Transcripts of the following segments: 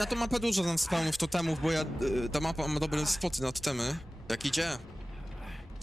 Ja tą mapę dużo znam spawnów totemów, bo ja, y, ta mapa ma dobre spoty na totemy. Jak idzie?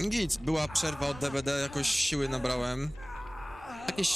Git, była przerwa od DVD, jakoś siły nabrałem. Jakieś,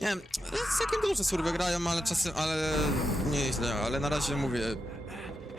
nie wiem, całkiem dobrze surwy grają, ale czasem, ale nie jest źle, ale na razie mówię,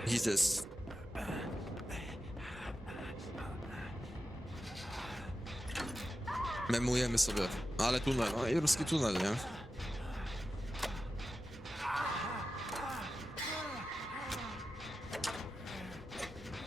jest. Memujemy sobie, ale tunel, no i ruski tunel, nie?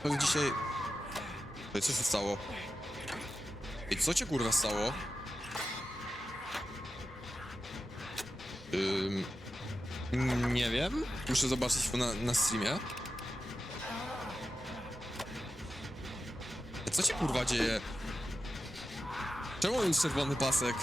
To dzisiaj... Ej, co się stało? Ej, co cię kurwa stało? Ym... Nie wiem. Muszę zobaczyć na, na streamie. Co się kurwa dzieje? Czemu jest czerwony pasek?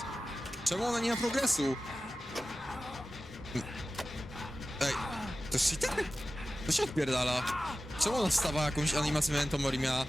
Czemu ona nie ma progresu? Ej, to jest? To się odpierdala. Czemu ona wstawała jakąś animację Memento Mori miała?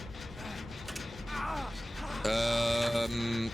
Ehm...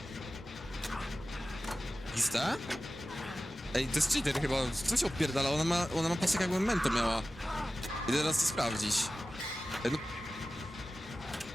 Lista? Ej, to jest cheater chyba. Co się odpierdala? Ona ma, ona ma pasek jakby Memento miała. Idę teraz to sprawdzić. Ej, no...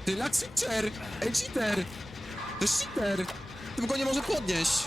Ty, lag switcher! Ej, cheater! To jest cheater! Ty go nie może podnieść!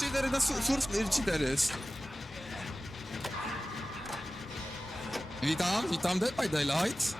Cheater na sur... sur cheater jest. Witam, witam Dead by Daylight.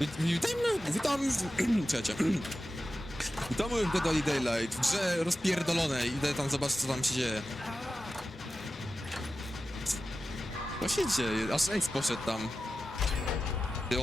Wit- Witam, witam, czekajcie. Witamy w Dead by Daylight, w grze rozpierdolonej. Idę tam zobaczyć, co tam się dzieje. Co się dzieje? Aż Ace poszedł tam.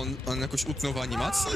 On, on jakoś utknął w animacji?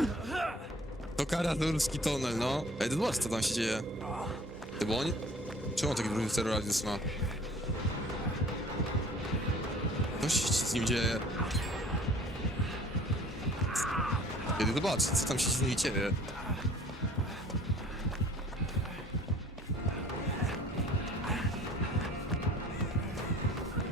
To karatorski tunel, no. Zobacz, co tam się dzieje. Ty, bo on... Czemu on taki duży terroradius ma? Co się z nim dzieje? Kiedy zobacz, co tam się z.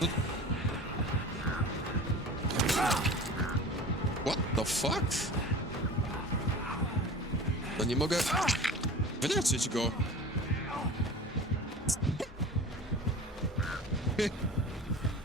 No- What the fuck? No nie mogę wyleczyć go.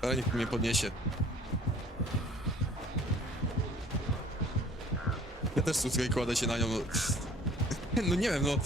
Ale niech mnie podniesie. Ja też tutaj kładę się na nią. No, no nie wiem, no.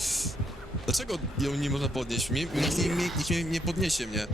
Dlaczego ją nie można podnieść? Mnie, nikt, nie, mnie, nikt nie, nie podniesie mnie.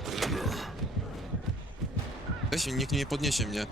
Weź nikt nie podniesie mnie.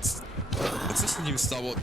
C- a co się z nim stało?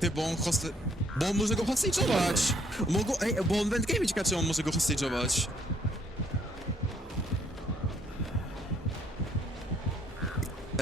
Ty, bo on hoste... Bo on może go hostage'ować! Mogą... Ej, bo on w endgame ciekawe, czy on może go hostage'ować.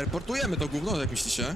Reportujemy to gówno, jak myślicie?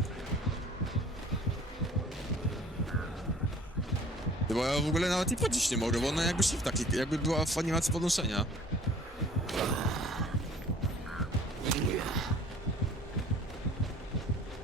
Bo ja w ogóle nawet i podnieść nie mogę, bo ona jakby shift taki, jakby była w animacji podnoszenia.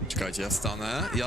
Czekajcie, ja stanę, ja...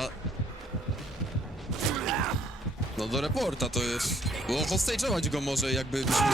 No do reporta to jest... Bo hostage'ować go może jakby byśmy...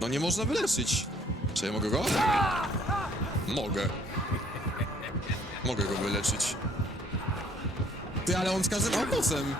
No nie można wyleczyć. Czy ja mogę go? Mogę. Mogę go wyleczyć. Ty, ale on z każdym autosem.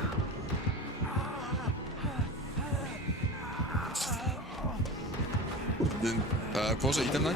Kurde. E, Boże, idę na.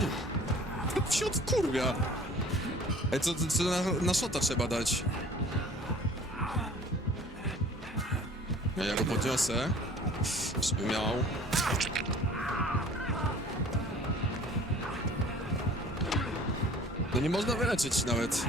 To się odkurwia. Ej, co, co, na, na szota trzeba dać? Ja go podniosę. Żeby miał. No nie można wyleczyć nawet.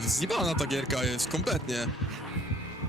Zjebana ta gierka jest, kompletnie.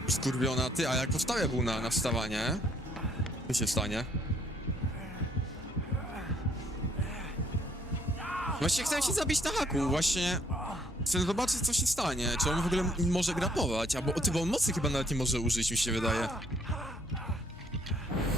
Skurwiona, ty, a jak podstawia był na, na wstawanie? Co się stanie? Właśnie chcę się zabić na haku, właśnie... Chcę zobaczyć, co się stanie, czy on w ogóle może grapować, albo... Ty, bo on mocy chyba nawet nie może użyć, mi się wydaje.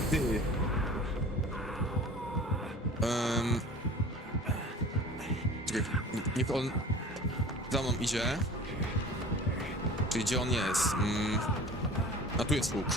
Ty... Um, czekaj, niech on za mną idzie. Czyli gdzie on jest? Mm, a tu jest łuk.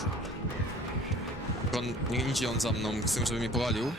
On, nie idzie on za mną, chcę, żeby mnie powalił.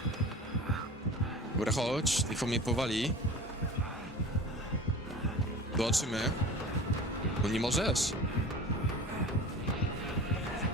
Dobra, chodź, niech on mnie powali. Zobaczymy. No nie możesz.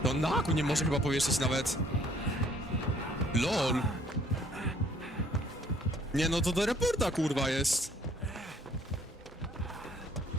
To naku nie może chyba powieszyć nawet. LOL. Nie no, to do reporta kurwa jest.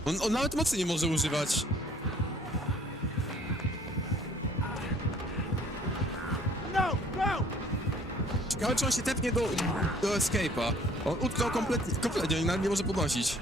On, on nawet mocy nie może używać. No! Ciekawe, czy on się tepnie do, do escape'a. On utknął kompletnie, kompletnie nawet nie może podnosić.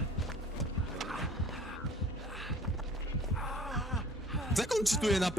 Jak on czytuje na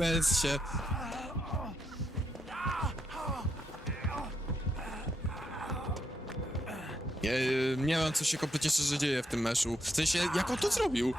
Nie, nie wiem, co się kompletnie szczerze dzieje w tym meszu. W sensie, jak on to zrobił?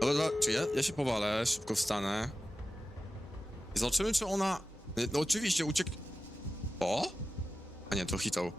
Dobra, czy ja, ja się powalę, szybko wstanę. Zobaczymy, czy ona... No oczywiście, uciek... O? A nie, to hitał.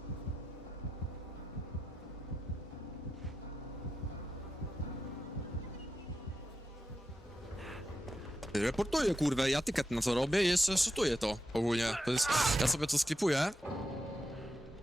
Reportuję, kurwę, ja tyket na to robię i jeszcze szutuję to ogólnie. To jest, ja sobie to sklipuję.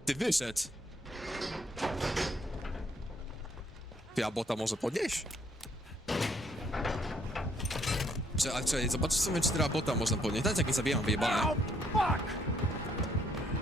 Ty wyszedł. Ty, a bota może podnieść? Czy, a czekaj, zobaczcie sobie, czy teraz bota można podnieść. Teraz jak nie zabijam, wyjebane.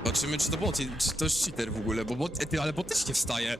Zobaczymy, czy to bot, czy to jest cheater w ogóle, bo bot, ty, ale bot też nie wstaje.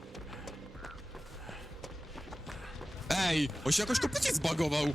Ej, on się jakoś kompletnie zbagował.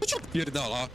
To cię odpierdala.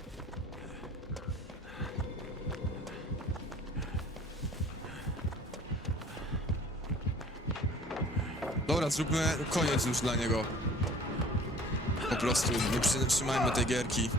Dobra, zróbmy koniec już dla niego. Po prostu, nie przytrzymajmy tej gierki.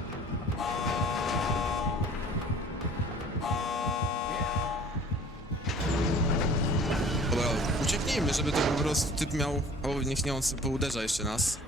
Dobra, ucieknijmy, żeby to po prostu typ miał... O, niech nie on pouderza jeszcze nas.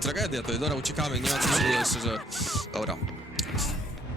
Tragedia to jest, dobra, uciekamy, nie ma co się jeszcze, że... Dobra.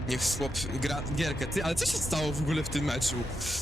Niech chłop gra gierkę. Ty, ale co się stało w ogóle w tym meczu?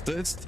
To jest...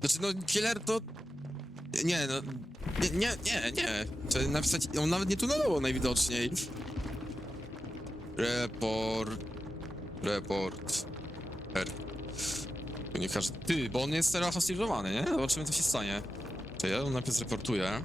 Znaczy, no, killer to... Nie, no... Nie, nie, nie, nie. Trzeba napisać... On nawet nie tunelował najwidoczniej. Report... Report... R. To nie każdy... Ty, bo on jest teraz hostiżowany, nie? Zobaczymy, co się stanie. To ja najpierw zreportuję.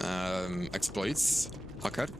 Um, exploits. Hacker.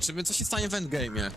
Zobaczymy, co się stanie w endgame'ie.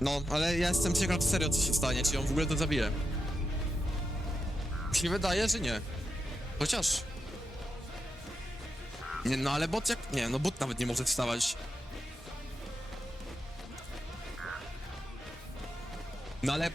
No, ale ja jestem ciekaw serio, co się stanie, czy on w ogóle to zabije. Mi się wydaje, że nie. Chociaż... Nie, no ale bot jak... Nie, no bot nawet nie może wstawać. No ale...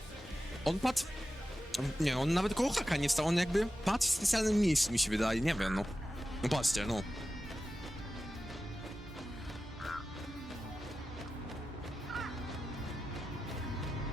On padł... Nie, on nawet koło haka nie wstał, on jakby padł w specjalnym miejscu, mi się wydaje, nie wiem, no. No patrzcie, no.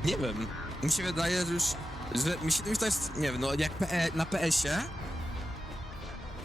Nie wiem. Mi się wydaje, że już. Że mi się to jest. Nie wiem, no jak PE, na PS-ie.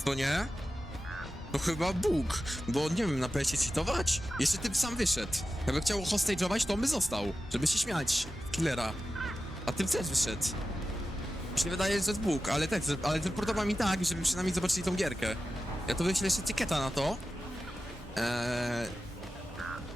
To nie? To chyba Bóg, bo nie wiem, na PS-ie cheatować. Jeszcze typ sam wyszedł. Jakby chciał hostage'ować, to on by został, żeby się śmiać. Killera. A typ też wyszedł. Mi się wydaje, że jest Bóg, ale tak, ale reportował mi tak, żeby przynajmniej zobaczyli tą gierkę. Ja to wyślę jeszcze etykieta na to. Eee,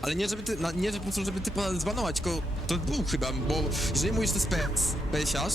ale nie żeby ty, na, nie że po prostu żeby typa zbanować, tylko to był chyba, bo jeżeli mówisz, że to jest PS, PSiarz,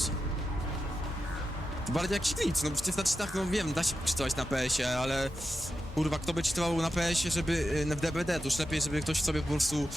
to bardziej jakiś glitch, no przecież na cheatach, no wiem, da się czytać na PS-ie, ale kurwa, kto by czytał na PS-ie, żeby y, w DBD, to już lepiej, żeby ktoś sobie po prostu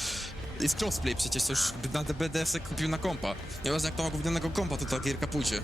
jest crossplay przecież, to już na DBD sobie kupił na kompa. Nieważne jak to ma kupionego kompa, to ta gierka pójdzie.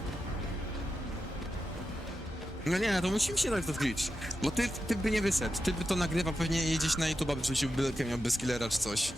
No nie, to musi mi się dać to glitch. Bo ty, ty by nie wyszedł. Ty by to nagrywa, pewnie jedziesz na YouTube, by rzucił bylkę, miał bez czy coś.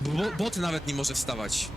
Bo, bo bot nawet nie może wstawać.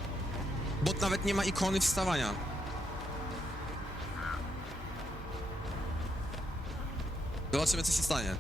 Bot nawet nie ma ikony wstawania. Zobaczymy co się stanie.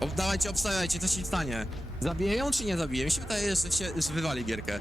O, dawajcie, obstawiajcie, co się stanie. Zabijają czy nie zabijają? Mi się wydaje, że się że wywali gierkę.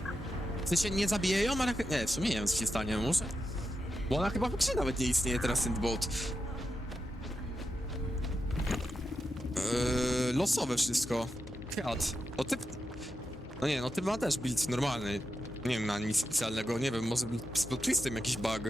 W sensie nie zabijają, ale... Nie, w sumie nie wiem, co się stanie, muszę... Bo ona chyba w nawet nie istnieje teraz, ten bot. Yy, losowe wszystko. kwiat. O typ... No nie, no typ ma też build normalny. Nie ma nic specjalnego, nie wiem, może z plot twistem jakiś bug.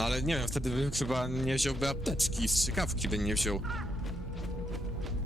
No ale nie wiem, wtedy by chyba nie wziąłby apteczki, strzykawki by nie wziął.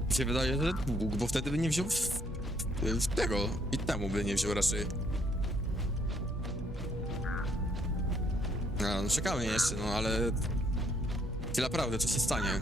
Mi się wydaje, że Bóg, bo wtedy by nie wziął w, w tego i temu by nie wziął raczej. No, no czekamy jeszcze, no ale... Tyle prawdy, co się stanie.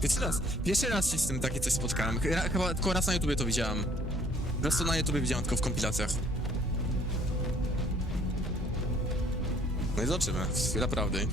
Pierwszy raz, pierwszy raz się z tym takie coś spotkałem. Chyba tylko raz na YouTubie to widziałem. Po prostu na YouTubie widziałem, tylko w kompilacjach. No i zobaczymy, chwila prawdy.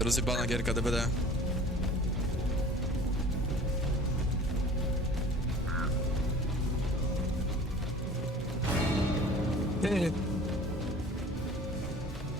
Rozjebana gierka DBD.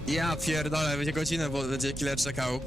Ja pierdolę, będzie godzinę, bo będzie killer czekał.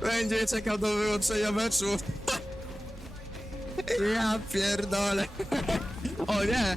będzie czekał do wyłączenia meczu. Ja pierdolę. O nie!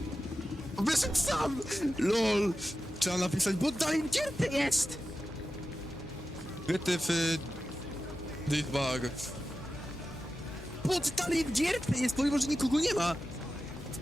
Wyszedł sam! LOL! Trzeba napisać, bo dalej gierty jest! Wytyfy... Dickbag. Bot dalej wdzierty jest, pomimo, że nikogo nie ma.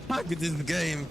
Fuck this game.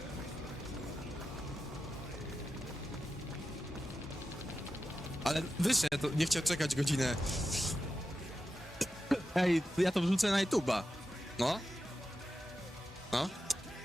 Ale wyszedł, to nie chciał czekać godzinę. Ej, ja to wrzucę na YouTube'a. No? No?